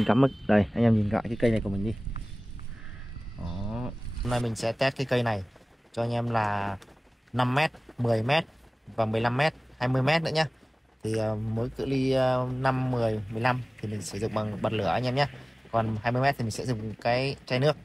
mình cắm mực. Đây anh em nhìn lại cái cây này của mình đi. Đó hôm nay mình sẽ test cái cây này cho anh em là 5m 10m và 15m 20m nữa nhá. Thì uh, mỗi cự ly uh, 5 10 15 thì mình sử dụng bằng bật lửa anh em nhé còn 20m thì mình sẽ dùng cái chai nước.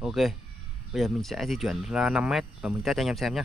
Ok bây giờ mình sẽ di chuyển ra 5m và mình test cho anh em xem nhé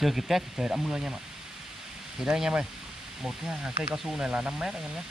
chưa kịp test thì trời đã mưa anh em ạ thì đây anh em ơi một cái hàng cây cao su này là 5 mét anh em nhé.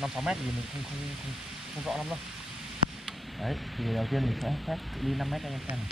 5 6 mét thì mình không không không, không rõ lắm đâu. Đấy thì đầu tiên mình sẽ test cự ly 5 mét anh em xem này.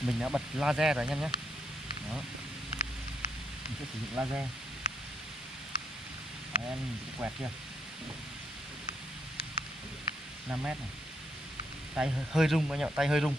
mình đã bật laser rồi anh em nhé. Đó. Mình sẽ sử dụng laser. Đấy, em quẹt chưa? 5 mét này. Tay hơi, hơi rung anh em ạ tay hơi rung.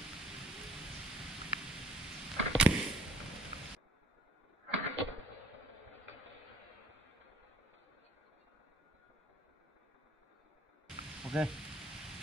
Ok.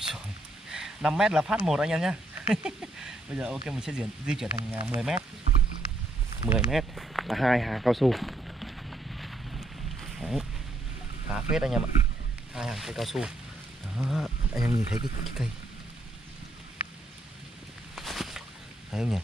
Trời, 5 mét là phát một anh em nhé bây giờ ok mình sẽ di, di chuyển thành 10 mét. 10 mét là hai hàng cao su. Đấy. khá phết anh em ạ. Hai hàng cây cao su. Đó anh em nhìn thấy cái, cái cây. Thấy không nhỉ?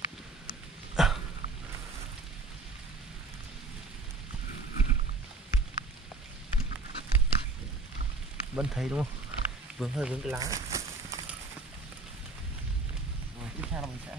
Vẫn thấy đúng không vướng hơi vướng cái lá. Rồi tiếp theo là mình sẽ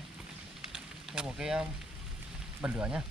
thêm một cái um, bật lửa nhé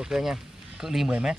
ok nha. Cự ly 10 mét.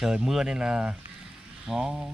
Trời mưa nên là nó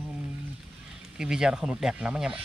cái video nó không được đẹp lắm anh em ạ.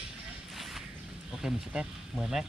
Ok mình sẽ test 10 mét.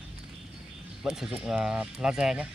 Vẫn sử dụng uh, laser nhé.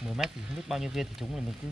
Mười mét thì không biết bao nhiêu viên thì chúng thì mình cứ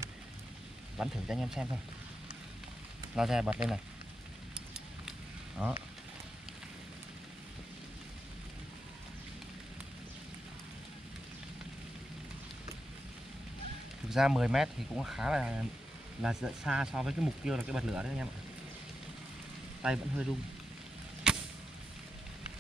bắn thử cho anh em xem thôi. Laser bật lên này. Đó. Ra 10 mét thì cũng khá là là xa so với cái mục tiêu là cái bật lửa đấy anh em ạ. Tay vẫn hơi rung.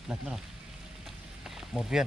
Lật mất rồi. Một viên.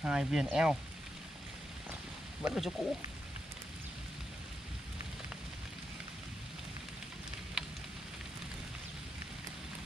Hai viên eo. Vẫn ở chỗ cũ.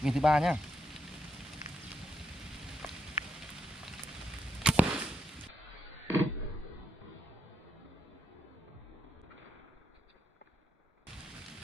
Viên thứ ba nhá.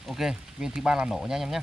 Ok viên thứ ba là nổ nha anh em nhé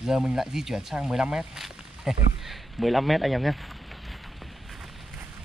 giờ mình lại di chuyển sang 15m, 15m anh em nhé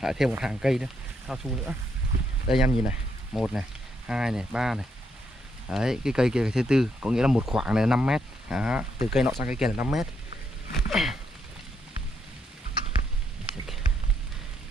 lại thêm một hàng cây nữa. Cao su nữa. Đây anh em nhìn này. Một này hai này ba này đấy cái cây kia là thứ tư có nghĩa là một khoảng này là 5 mét. Đó, từ cây nọ sang cây kia là 5 mét.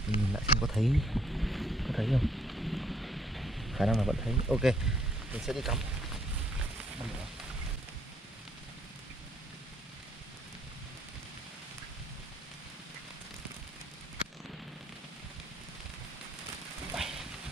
Mình lại xem có thấy có thấy không? Khả năng là vẫn thấy. Ok mình sẽ đi cắm.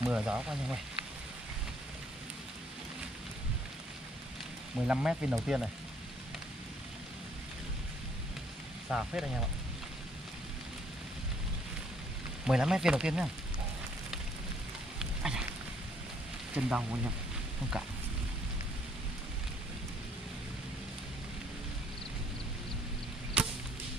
Mưa gió quá nha ơi 15 mét viên đầu tiên này. Xa phết anh em ạ. 15 mét viên đầu tiên nhá. Chân đau anh em, không cảm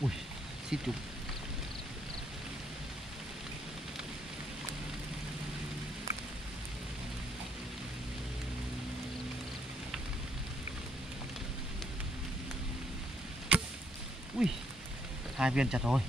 ui, xít chúng ui hai viên chặt rồi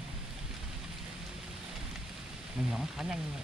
mình nóng khá nhanh nhưng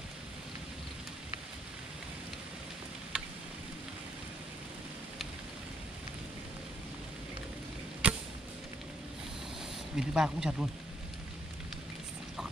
viên thứ ba cũng chặt luôn.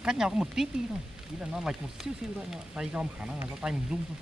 Cách nhau có một tí đi thôi. Chỉ là nó lệch một xíu xíu thôi, nhưng mà tay gom khả năng là do tay mình rung thôi.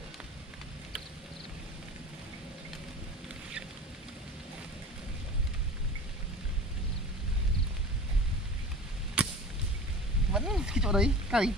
Vẫn cái chỗ đấy cày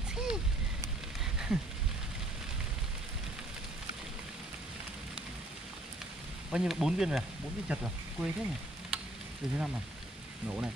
bao nhiêu, bốn viên rồi à? bốn viên chật rồi, quê thế nhỉ? Từ thứ năm này. Nổ này.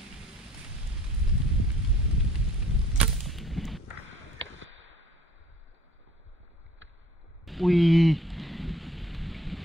Ui.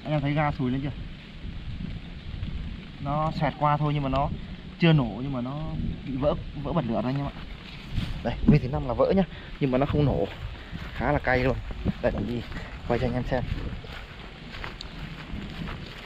Anh em thấy ga sùi lên chưa? Nó xẹt qua thôi nhưng mà nó chưa nổ nhưng mà nó bị vỡ vỡ bật lửa thôi anh em ạ đây viên thứ năm là vỡ nhá nhưng mà nó không nổ. Khá là cay luôn. Đây mình đi quay cho anh em xem.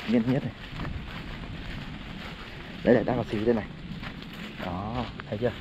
Viên thứ nhất này. Đấy là đang còn xì đây này. Đó thấy chưa?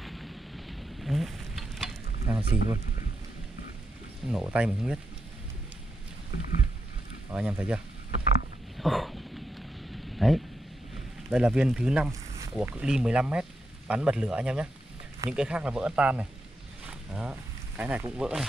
Đấy. đang còn xì luôn. Nổ tay mình không biết. Đó, anh em thấy chưa? Đấy đây là viên thứ năm của cự ly 15m bắn bật lửa anh em nhé những cái khác là vỡ tan này đó. Cái này cũng vỡ này.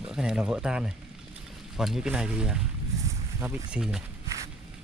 Vỡ cái này là vỡ tan này. Còn như cái này thì à, nó bị xì này.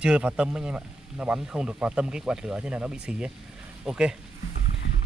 Chưa vào tâm anh em ạ. Nó bắn không được vào tâm cái quạt lửa thế là nó bị xì ấy. Ok.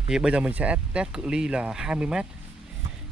Thì bây giờ mình sẽ test cự ly là 20m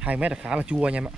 2m là khá là chua anh em ạ.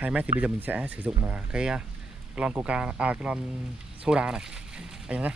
2m thì bây giờ mình sẽ sử dụng à, cái, à, cái lon coca à cái lon soda này. Anh em nhé.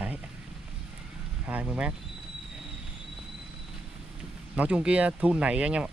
Đấy. 20m nói chung cái uh, thun này anh em ạ.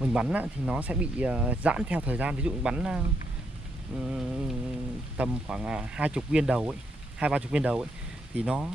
Mình bắn á, thì nó sẽ bị uh, giãn theo thời gian. Ví dụ bắn uh, tầm khoảng uh, hai chục viên đầu ấy hai ba chục viên đầu ấy thì nó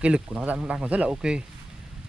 cái lực của nó đang đang còn rất là ok.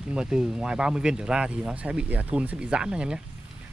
Nhưng mà từ ngoài 30 viên trở ra thì nó sẽ bị uh, thun sẽ bị giãn anh em nhé.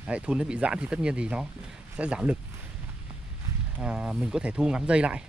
Đấy, thun nó bị giãn thì tất nhiên thì nó sẽ giảm lực. À, mình có thể thu ngắn dây lại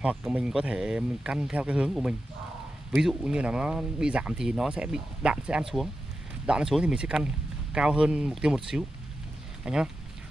hoặc mình có thể mình căn theo cái hướng của mình. Ví dụ như là nó bị giảm thì nó sẽ bị đạn sẽ ăn xuống đạn xuống thì mình sẽ căn cao hơn mục tiêu một xíu. Anh nhá.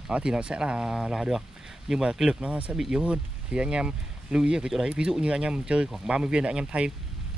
Đó thì nó sẽ là là được. Nhưng mà cái lực nó sẽ bị yếu hơn. Thì anh em lưu ý ở cái chỗ đấy. Ví dụ như anh em chơi khoảng 30 viên thì anh em thay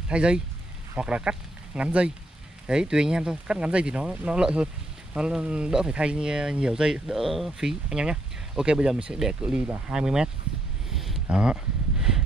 thay dây hoặc là cắt ngắn dây. Đấy tùy anh em thôi. Cắt ngắn dây thì nó nó lợi hơn. Nó đỡ phải thay nhiều dây đỡ phí anh em nhé ok bây giờ mình sẽ để cự ly là 20 mét. Đó.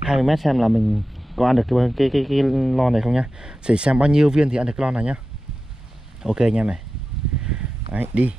20 mét xem là mình có ăn được cái cái cái, cái lon này không nhá. Để xem bao nhiêu viên thì ăn được cái lon này nhá ok anh em này đấy, đi.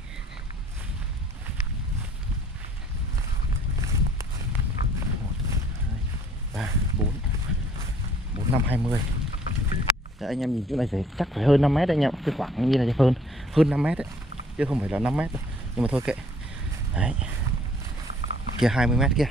Ba, bốn. Bốn, năm, hai mươi. Anh em nhìn chỗ này phải, chắc phải hơn 5 mét đấy anh em. Cái khoảng như này hơn hơn 5 mét đấy. Chứ không phải là 5 mét đâu. Nhưng mà thôi kệ. Đấy. Kia 20 mét kia.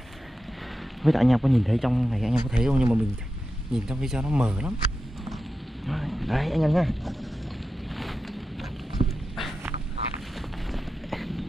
Với lại anh em có nhìn thấy trong này, anh em có thấy không? Nhưng mà mình nhìn trong video nó mờ lắm. Đấy, anh em nhá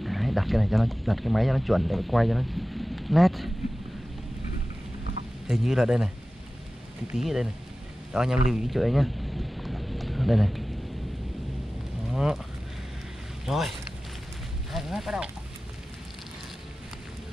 đấy, đặt cái này cho nó, đặt cái máy cho nó chuẩn để quay cho nó nét. Hình như là đây này, tí tí ở đây này. Đó, anh em lưu ý chỗ ấy nhá. Đây này. Đó. Rồi. 20 mét bắt đầu.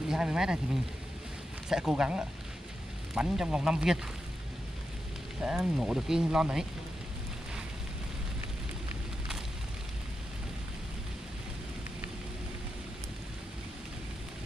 Đi 20 mét này thì mình sẽ cố gắng bắn trong vòng 5 viên. Sẽ nổ được cái lon đấy.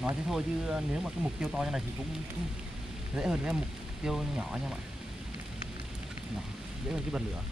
Nói thế thôi chứ ờ, nếu mà cái mục tiêu to như này thì cũng, cũng dễ hơn cái mục tiêu nhỏ nha mọi nhỏ dễ hơn cái bật lửa.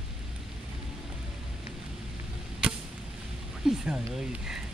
Ôi trời ơi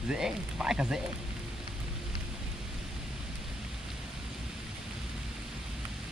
dễ vãi cả dễ.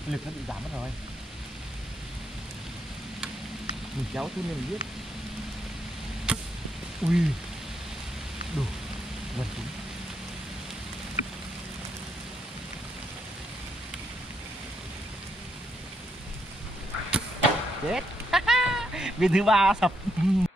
Lực nó bị giảm mất rồi. Mình kéo xuống mình biết ui đủ gần chúng chết. Viên thứ ba sập.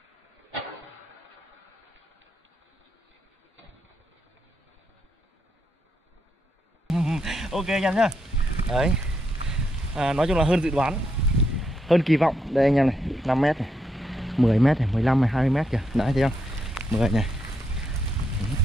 Ok anh em nhá. Đấy. À, nói chung là hơn dự đoán hơn kỳ vọng. Đây anh em này 5 mét này 10 mét này 15 này 20 mét kìa. Đấy thấy không? 10 này.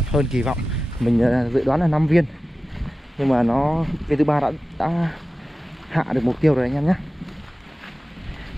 Hơn kỳ vọng. Mình à, dự đoán là 5 viên. Nhưng mà nó viên thứ ba đã đã hạ được mục tiêu rồi anh em nhé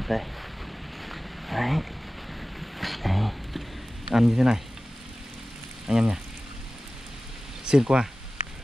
đây. Đấy. đấy. Ăn như thế này. Anh em nhỉ. Xiên qua.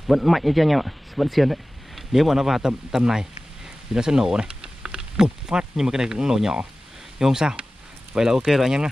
Vẫn mạnh như chứ anh em ạ. Vẫn xiên đấy. Nếu mà nó vào tầm tầm này thì nó sẽ nổ này. Bụp phát, nhưng mà cái này cũng nổ nhỏ. Nhưng không sao. Vậy là ok rồi anh em nhá.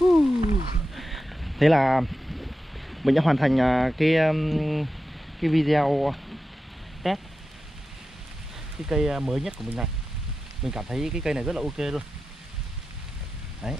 Thế là mình đã hoàn thành à, cái um, cái video test, cái cây à, mới nhất của mình này mình cảm thấy cái cây này rất là ok luôn. Đấy.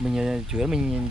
Mình ờ, chủ yếu mình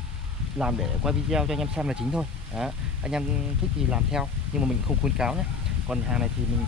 làm để quay video cho anh em xem là chính thôi. Đó. anh em thích thì làm theo nhưng mà mình không khuyến cáo nhé. Còn hàng này thì mình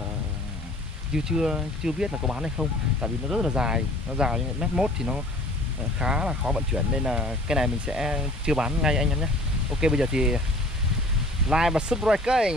uh, chưa chưa chưa biết là có bán hay không. Tại vì nó rất là dài nó dài mét mốt thì nó ờ, khá là khó vận chuyển. Nên là cái này mình sẽ chưa bán ngay anh em nhé. Ok bây giờ thì like và subscribe kênh.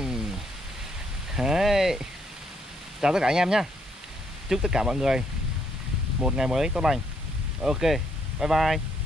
Đấy. chào tất cả anh em nhé chúc tất cả mọi người một ngày mới tốt lành. Ok bye bye.